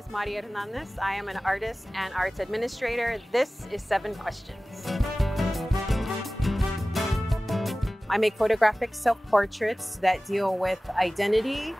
is Mari Hernandez. I am an artist and arts administrator. This is Seven Questions. I make photographic self-portraits that deal with identity,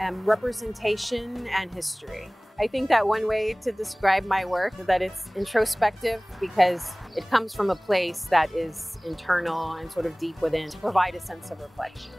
and representation, and history. I think that one way to describe my work is that it's introspective because it comes from a place that is internal and sort of deep within to provide a sense of reflection.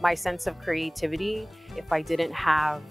My sense of creativity if I didn't have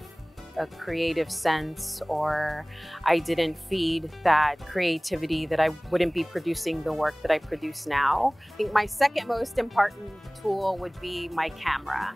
a creative sense or I didn't feed that creativity that I wouldn't be producing the work that I produce now. I think my second most important tool would be my camera.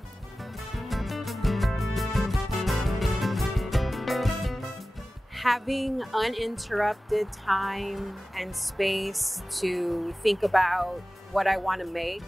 Having uninterrupted time and space to think about what I want to make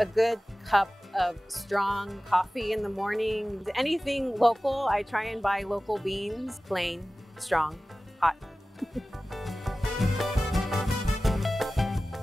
a good cup of strong coffee in the morning. Anything local, I try and buy local beans, plain, strong, hot.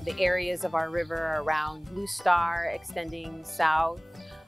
the areas of our river around Blue Star extending south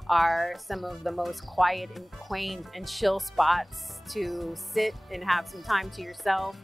are some of the most quiet and quaint and chill spots to sit and have some time to yourself.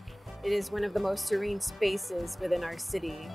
It is one of the most serene spaces within our city.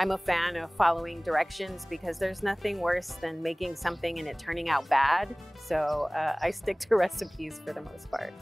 I'm a fan of following directions because there's nothing worse than making something and it turning out bad. So uh, I stick to recipes for the most part.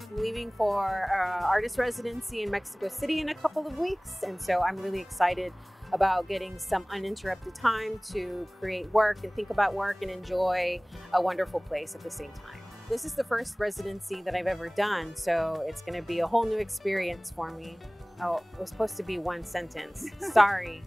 I'm leaving for uh, artist residency in Mexico City in a couple of weeks. And so I'm really excited about getting some uninterrupted time to create work and think about work and enjoy a wonderful place at the same time. This is the first residency that I've ever done, so it's going to be a whole new experience for me. Oh, it was supposed to be one sentence. Sorry.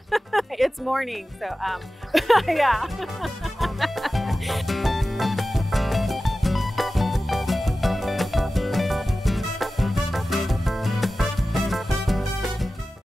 it's morning, so um, yeah.